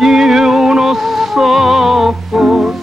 y unos ojos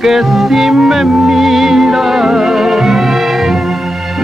que si me miran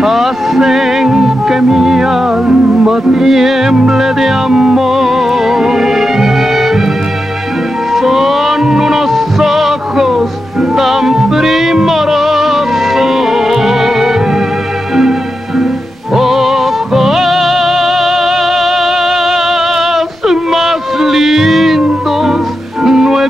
hacen que mi alma tiemble de amor.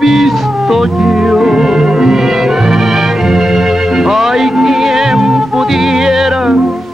Visto yo. Hay quien pudiera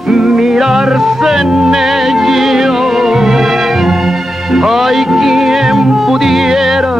mirarse en ellos. Hay quien pudiera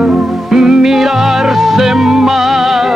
mirarse más,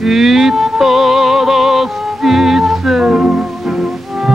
y todos dicen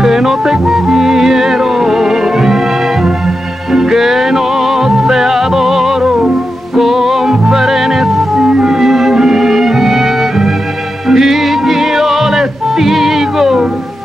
que no te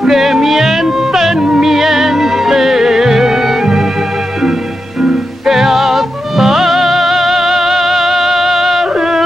que mienten, mienten, que hasta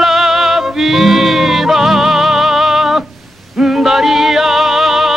la vida daría.